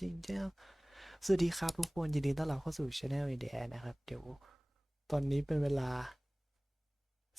จริงเจังสวัสดีครับทุกคนยินดีต้อนรับเข้าสู่ช anel อินเดียนะครับ เดี๋ยวตอนนี้เป็นเวลา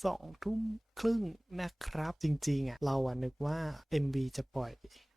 สองทุ่มครึ่งนะครับ จริง ๆอะเราอะนึกว่า MV จะปล่อย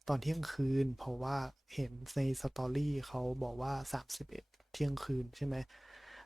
ตอนเที่ยงคืน เพราะว่าเห็นในสตอรี่เขาบอกว่า 31 เที่ยงคืนใช่ไหม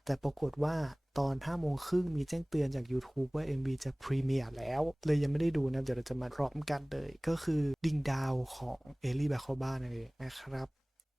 แต่ปรากฏว่าตอน5โมงครึ่งมีแจ้งเตือนจาก YouTube ว่า MV จะพรีเมียร์แล้ว เลยยังไม่ได้ดูนะ เดี๋ยวเราจะมาพร้อมกันเลย ก็คือดิงดาวของเอลี่แบคโคบ้านั่นเองนะครับ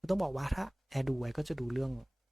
ต้องบอกว่าถ้าแอร์ดูไว้ก็จะดูเรื่อง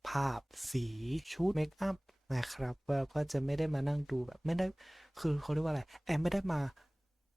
ภาพสีชุดเมคอัพนะครับว่าก็จะไม่ได้มานั่งดูแบบไม่ได้คือเขาเรียกว่าอะไรแอมไม่ได้มา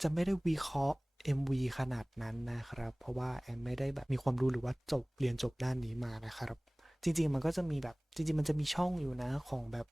จะไม่ได้วิเคราะห์ MV ขนาดนั้นนะครับ เพราะว่าแอมไม่ได้แบบมีความรู้หรือว่าจบเรียนจบด้านนี้มานะครับ จริง ๆ มันก็จะมีแบบจริง ๆ มันจะมีช่องอยู่นะของแบบ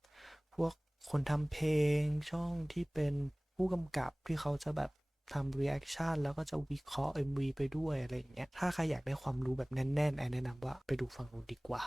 พวกคนทำเพลงช่องที่เป็นผู้กำกับที่เขาจะแบบ ทำ reaction แล้วก็จะวิเคราะห์ MV ไปด้วยอะไรอย่างเงี้ย ถ้าใครอยากได้ความรู้แบบแน่นๆแอนแนะนำว่าไปดูฝั่งนู้นดีกว่า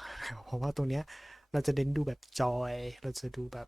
เพราะว่าตรงเนี้ยเราจะเน้นดูแบบจอย เราจะดูแบบ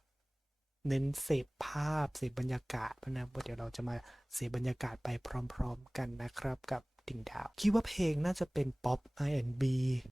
เน้นเสพภาพ เสพบรรยากาศเพราะฉะวันเดี๋ยวเราจะมาเสพบรรยากาศไปพร้อมๆกันนะครับกับดิ่งดาว คิดว่าเพลงน่าจะเป็นป๊อป R&B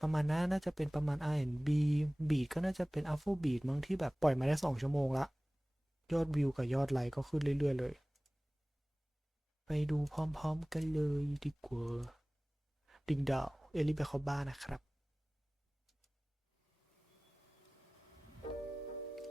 ประมาณนั้นน่าจะเป็นประมาณ R&B บีทก็น่าจะเป็น Afro beat มั้งที่แบบปล่อยมาได้ 2 ชั่วโมงละ ยอดวิวกับยอดไลค์ก็ขึ้นเรื่อยๆเลย ไปดูพร้อมๆกันเลยดีกว่าดิงดาว เอลิเบคอบ้านะครับ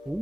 อู้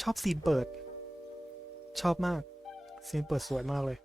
ชอบซีนเปิด ชอบมาก ซีนเปิดสวยมากเลย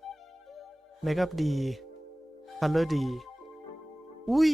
เมคอัพดีคัลเลอร์ดี อุ้ย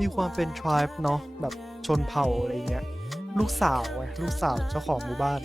มีความเป็น tribe เนาะแบบชนเผ่าอะไรเงี้ย ลูกสาวไงลูกสาวเจ้าของหมู่บ้าน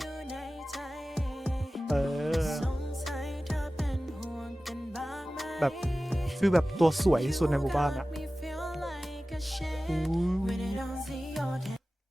เออ แบบฟีลแบบตัวสวยที่สุดในหมู่บ้านอะ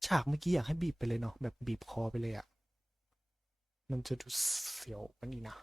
ฉากเมื่อกี้อยากให้บีบไปเลยเนาะแบบบีบคอไปเลยอะมันจะดูเสียวมันอีกนะ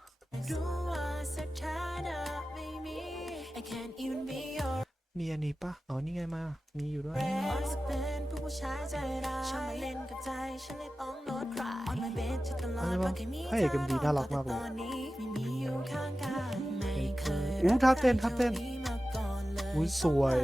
รู้ว่าสักชาติไม่มี I can't even be your มีอันนี้ปะอ๋อนี่ไงมา มีอยู่ด้วย friend สักเป็นผู้ชายใจร้ายชอบมาเล่นกับใจฉันเลยต้องโน้ตคลาย on my bed จะตลอดว่าแค่มีพระเอก MV น่ารักมากเลยตอนนี้ไม่มีอยู่ข้างกายไม่เคยอู้ท่าเต้นท่าเต้นมาก่อนเลยอุ้ยสวย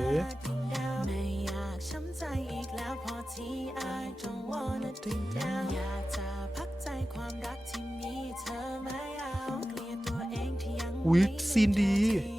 ไม่อยากช้ำใจอีกแล้วพอที่ I don't wanna think down อยากจะพักใจความรักที่มีเธอไม่เอาเคลียร์ตัวเองที่ยังอุ๊ยไม่มีซีนดีที่ใจฉันบอก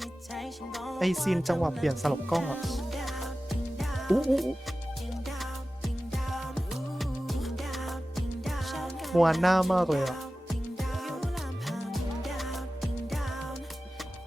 ไอซีนจังหวะเปลี่ยนสลับกล้องอะดาวดิ้งดาวอู้อู้อู้ดิ้งดาวดิ้งดาวอู้ดิ้งดาวดิ้งดาวฉันก็มวนหน้ามากเลยอะดิ้งดาวอยู่ลำพังดิ้งดาวดิ้งดาว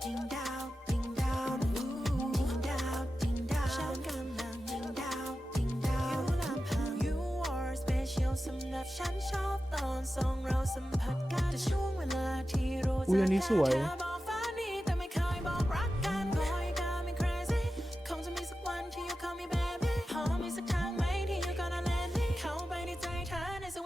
ดิ้งดาวดิ้งดาวอู้ดิ้งดาวดิ้งดาวฉันกำลัง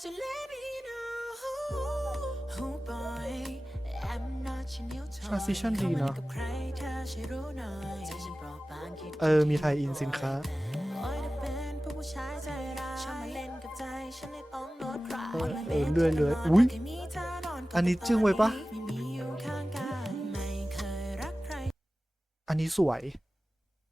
อในสักวันฉัน let me know oh boy I'm not your new toy Transition ดีเนอะเข้ามากับใครเธอช่วยรู้หน่อยใจฉันเปราะบางคิด เออ มีไทยอินสินค้า โอ้ยถ้าเป็นผู้ชายใจร้ายชอบมาเล่นกับใจฉันเลยต้องโน้ตคลายเออเออเรื่อยเรื่อยอุ๊ยอันนี้จึ้งไว้ปะ ไม่มีอยู่ข้างกายไม่เคยรักใคร อันนี้สวย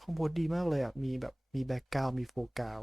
คอมโพสดีมากเลยอะ มีแบบ มีแบ็กกราวมีโฟกัส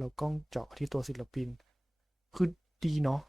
แล้วกล้องเจาะที่ตัวศิลปิน คือดีเนาะ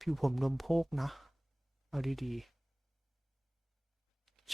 ผิวผมนมโพกนะ เอาดีๆ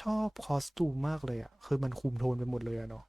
ชอบคอสตูมมากเลยอะคือมันคุมโทนไปหมดเลยอะเนาะ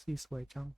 สีสวยจัง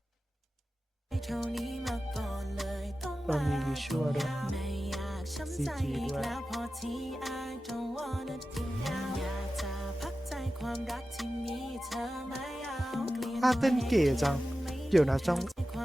เท่านี้มาก่อนเลยต้องเรามีวิชวลด้วยไม่อยากช้ำใจ CG อีด้วย ความรักที่มีเธอไม่เอาเกลียดท่าเต้นเก๋จัง เดี๋ยวนะจัง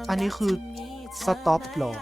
อันนี้คือสต็อปหรอ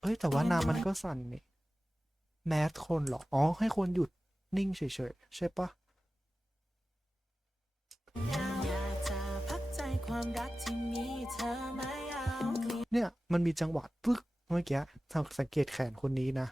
เอ้ยแต่ว่าน้ำมันก็สั่นนี่แมสคนเหรอ อ๋อ ให้คนหยุดนิ่งเฉยๆ ใช่ปะอยากจะพักใจความรักที่มีเธอไม่เอาเกลียดเนี่ย มันมีจังหวะปึ๊กเมื่อกี้ถ้าสังเกตแขนคนนี้นะ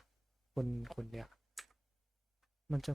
คนคนเนี้ยมันจะ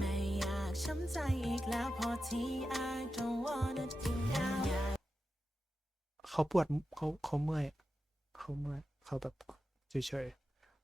ไม่อยากใจอีกแล้วพอที่ I don't wanna do now เขาปวดเขาเขาเมื่อยเขาเมื่อยเขาแบบเฉย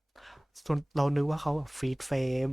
ๆส่วนเรานึกว่าเขาฟีดเฟรม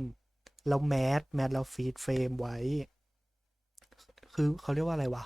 แล้วแมสแมสแล้วฟีดเฟรมไว้ คือเขาเรียกว่าอะไรวะ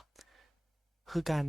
คือการ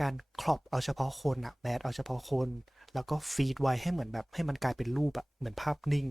การครอปเอาเฉพาะคนอะแมสเอาเฉพาะคน แล้วก็ฟีดไว้ให้เหมือนแบบให้มันกลายเป็นรูปอะเหมือนภาพนิ่ง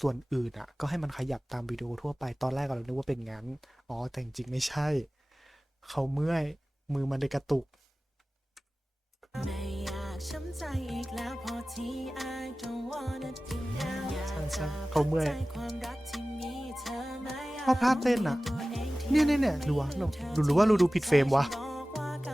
ส่วนอื่นอะก็ให้มันขยับตามวิดีโอทั่วไปตอนแรกเรานึกว่าเป็นงั้น อ๋อ แต่จริงๆไม่ใช่ เขาเมื่อย มือมันเลยกระตุกไม่อยากช้ำใจอีกแล้วพอที่ I don't wanna do now ใช่ใช่เขาเมื่อยใจความรักที่มีเธอไหมชอบท่าเต้นอะเนี่ยเนี่ยเนี่ยหรือวะเราหรือหรือว่าเราดูผิดเฟรมวะ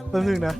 แป๊บนึงนะ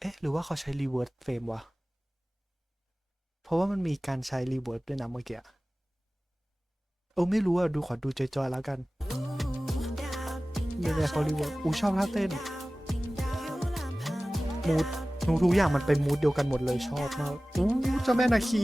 เอ๊ะ หรือว่าเขาใช้รีเวิร์สเฟรมวะ เพราะว่ามันมีการใช้รีเวิร์สด้วยนะเมื่อกี้เออไม่รู้อะดูขอดูจอยๆแล้วกันเนี่ยเนี่ยเขารีเวิร์สอู้ชอบท่าเต้น มูดนูทุกอย่างมันเป็นมูดเดียวกันหมดเลยชอบมากอู้เจ้าแม่นาคี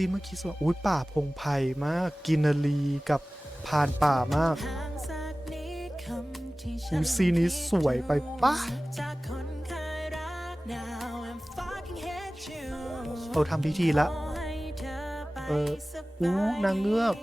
ซีนเมื่อกี้สวยอุ้ยป่าพงไพ่มาก กินนารีกับพานป่ามากอูซีนนี้สวยไปปะเราทำพิธีละ เอออู้นางเงือก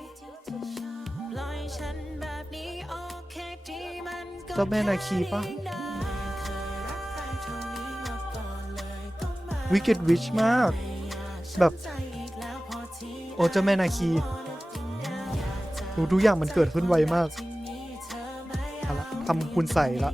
เจ้าแม่นาคีปะวิกเก็ตวิชมาก แบบ โอ้เจ้าแม่นาคีดูทุกอย่างมันเกิดขึ้นไวมากเอาละทำคุณใส่ละ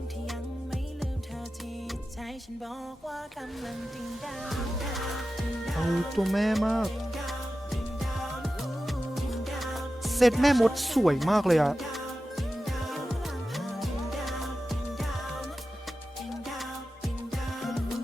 เอาตัวแม่มาก เซตแม่มดสวยมากเลยอะ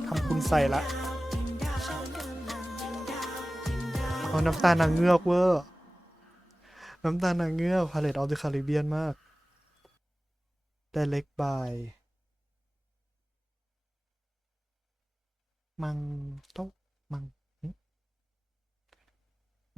ทำคุณใส่ละ น้ำตาลนางเงือกเวอร์น้ำตาลนางเงือกพาเลตออฟเดอะคาริเบียนมาก Direct by มังโตมัง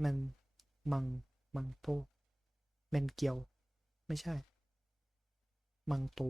มันมัง มังโตะเมนเกียว ไม่ใช่ มังโต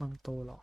มังโตหรอ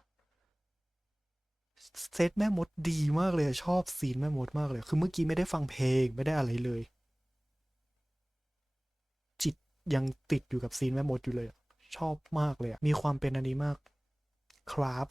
เซตแม่มดดีมากเลยชอบซีนแม่มดมากเลย คือเมื่อกี้ไม่ได้ฟังเพลงไม่ได้อะไรเลย จิตยังติดอยู่กับซีนแม่มดอยู่เลย ชอบมากเลยมีความเป็นอันนี้มากคราฟ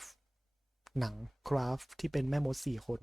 หนังคราฟที่เป็นแม่มดสี่คน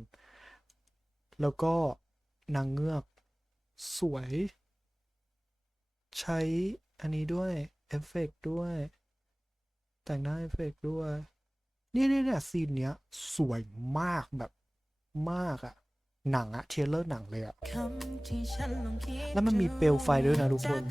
แล้วก็นางเงือกสวย ใช้อันนี้ด้วย เอฟเฟกด้วย แต่งหน้าเอฟเฟกด้วย เนี่ยเนี่ยเนี่ยซีนเนี้ยสวยมากแบบมากอะหนังอะเทรลเลอร์หนังเลยอะแล้วมันมีเปลวไฟด้วยนะทุกคน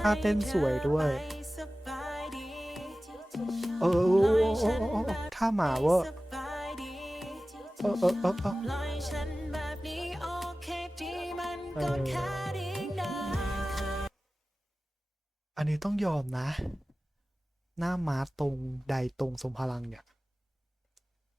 ท่าเต้นสวยด้วย เออเออเออเออเออเออท่าหมาเว่าเออเออเออเออ อันนี้ต้องยอมนะ หน้าม้าตรงใดตรงทรงพลังเนี่ย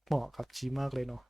เหมาะกับชีมากเลยเนาะ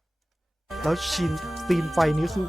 แล้วชินตีนไฟนี้คือ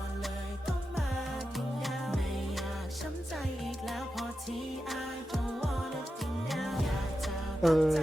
เออ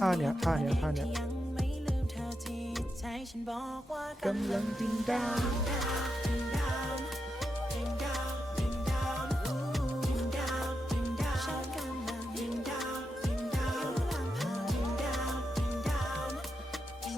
ท่าเนี้ยท่าเนี้ยท่าเนี้ยกำลังดิงดาว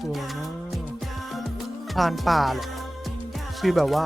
สวยมากพรานป่าเหรอคือแบบว่า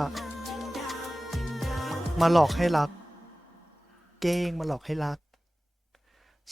มาหลอกให้รัก เก้งมาหลอกให้รัก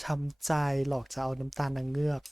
ช้ำใจหลอกจะเอาน้ำตาลนางเงือก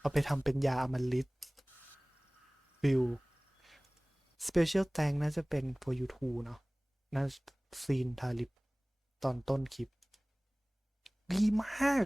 เอาไปทำเป็นยาอมฤตฟิล Special Thank น่าจะเป็น for you two เนาะน่าซีนทาลิปตอนต้นคลิป ดีมาก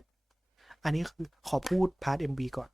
อันนี้คือขอพูดพาร์ท MV ก่อน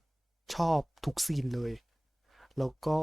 ชอบทุกซีนเลย แล้วก็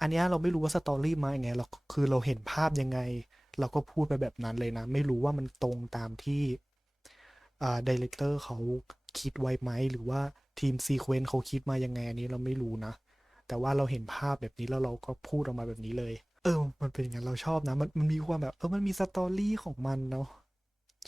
อันเนี้ยเราไม่รู้ว่าสตอรี่มาอย่างไงเราคือเราเห็นภาพยังไง เราก็พูดไปแบบนั้นเลยนะ ไม่รู้ว่ามันตรงตามที่ดีเลกเตอร์เขาคิดไว้ไหม หรือว่าทีมซีเควนต์เขาคิดมายังไงอันนี้เราไม่รู้นะ แต่ว่าเราเห็นภาพแบบนี้แล้วเราก็พูดออกมาแบบนี้เลย เออ มันเป็นอย่างนั้นเราชอบนะ มันมันมีความแบบเออมันมีสตอรี่ของมันเนาะ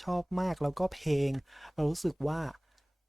ชอบมากแล้วก็เพลง เรารู้สึกว่า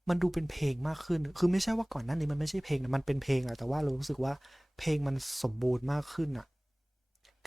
มันดูเป็นเพลงมากขึ้น คือไม่ใช่ว่าก่อนหน้านี้มันไม่ใช่เพลงนะมันเป็นเพลงอะแต่ว่าเรารู้สึกว่าเพลงมันสมบูรณ์มากขึ้นอะ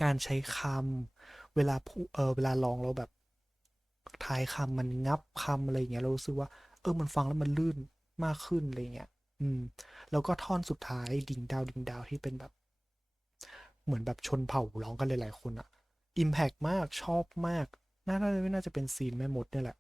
การใช้คำเวลาพูเออเวลาร้องเราแบบท้ายคำมันงับคำอะไรอย่างเงี้ยเรารู้สึกว่า เออมันฟังแล้วมันลื่นมากขึ้นอะไรเงี้ย อืม แล้วก็ท่อนสุดท้ายดิ่งดาวดิ่งดาวที่เป็นแบบ เหมือนแบบชนเผ่าร้องกันหลายๆคนอะอิมแพกมากชอบมากน่าน่าจะน่าจะเป็นซีนแม่มดเนี่ยแหละ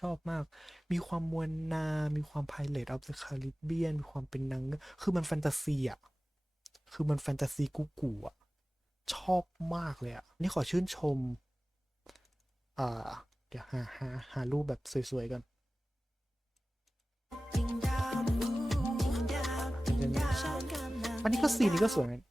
ชอบมาก มีความมวลนา มีความไพเรตออฟเดอะคาริบเบียน มีความเป็นนางคือมันแฟนตาซีอะคือมันแฟนตาซีกูกูอะชอบมากเลยอะนี่ขอชื่นชม อ่า เดี๋ยวหาหาหารูปแบบสวยๆกันอันนี้ก็ซีนนี้ก็สวยนะ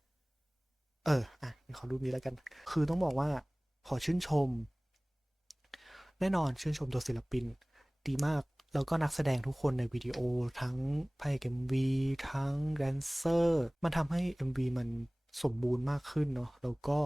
เออ อะขอรูปนี้แล้วกัน คือต้องบอกว่า ขอชื่นชม แน่นอนชื่นชมตัวศิลปินดีมาก แล้วก็นักแสดงทุกคนในวิดีโอทั้งพระเอก MV ทั้งแดนเซอร์มันทำให้ MV มันสมบูรณ์มากขึ้นเนาะแล้วก็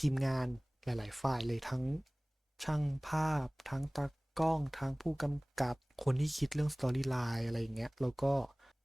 ทีมงานหลาย ๆ ฝ่ายเลยทั้งช่างภาพ ทั้งตากล้อง ทั้งผู้กำกับคนที่คิดเรื่องสตอรี่ไลน์อะไรอย่างเงี้ยแล้วก็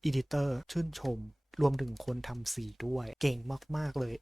อีดิเตอร์ชื่นชมรวมถึงคนทำสีด้วย เก่งมาก ๆ เลย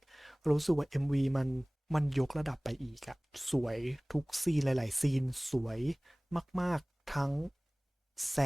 รู้สึกว่า MV มัน มันยกระดับไปอีกอะสวยทุกซีนหลาย ๆ ซีนสวยมาก ๆ ทั้งแส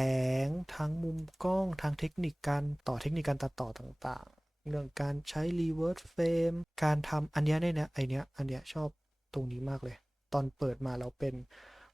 ง ทั้งมุมกล้อง ทั้งเทคนิคการต่อเทคนิคการตัดต่อต่าง ๆ เรื่องการใช้ reverse frame การทำอันเนี้ยเนี่ยนะไอเนี้ยอันเนี้ยชอบตรงนี้มากเลย ตอนเปิดมาแล้วเป็น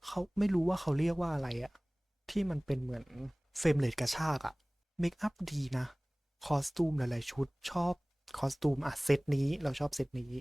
เขาไม่รู้ว่าเขาเรียกว่าอะไรอะที่มันเป็นเหมือนเฟรมเรทกระชากอะเมคอัพดีนะ คอสตูมหลาย ๆ ชุดชอบคอสตูมอะเซตนี้เราชอบเซตนี้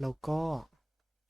แล้วก็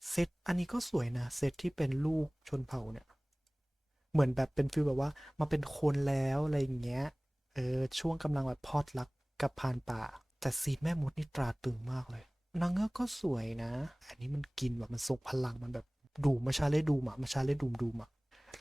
เซตอันนี้ก็สวยนะ เซตที่เป็นลูกชนเผ่าเนี่ย เหมือนแบบเป็นฟีลแบบว่ามาเป็นคนแล้วอะไรอย่างเงี้ย เออ ช่วงกำลังแบบพอดรักกับพานป่า แต่ซีนแม่มดนี่ตราตรึงมากเลย นางเงือกก็สวยนะ อันนี้มันกินแบบมันส่งพลังมันแบบดูมาชาเล่ดูมอะมาชาเล่ดูมดูมอะ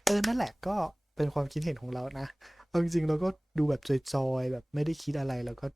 เออ นั่นแหละก็เป็นความคิดเห็นของเรานะ เอาจริงๆเราก็ดูแบบจอยๆแบบไม่ได้คิดอะไรแล้วก็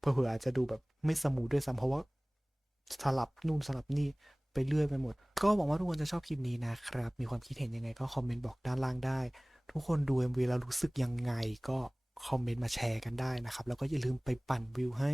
เผื่ออาจจะดูแบบไม่สมูทด้วยซ้ำเพราะว่า สลับนู่นสลับนี่ไปเรื่อยไปหมด ก็หวังว่าทุกคนจะชอบคลิปนี้นะครับ มีความคิดเห็นยังไงก็คอมเมนต์บอกด้านล่างได้ ทุกคนดู MV แล้วรู้สึกยังไงก็คอมเมนต์มาแชร์กันได้นะครับ แล้วก็อย่าลืมไปปั่นวิวให้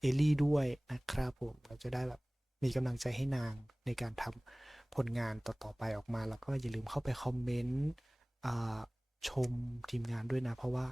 เอลลี่ด้วยนะครับผมเราจะได้แบบมีกำลังใจให้นางในการทำผลงานต่อๆไปออกมา แล้วก็อย่าลืมเข้าไปคอมเมนต์ชมทีมงานด้วยนะ เพราะว่า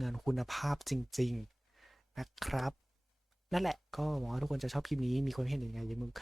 งานคุณภาพจริง ๆ นะครับ นั่นแหละก็หวังว่าทุกคนจะชอบคลิปนี้มีความเห็นยังไงอย่าลืม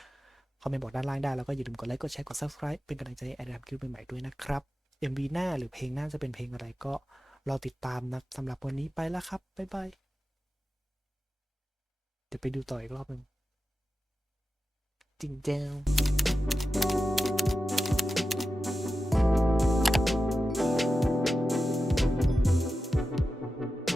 คอมเมนต์บอกด้านล่างได้แล้วก็อย่าลืมกดไลค์กดแชร์กด subscribe เป็นกำลังใจให้แอดทำคลิปใหม่ๆด้วยนะครับ MV หน้าหรือเพลงหน้าจะเป็นเพลงอะไรก็รอติดตามนะสำหรับวันนี้ไปแล้วครับบ๊ายบายเดี๋ยวไปดูต่ออีกรอบหนึ่งจริงแจ้ว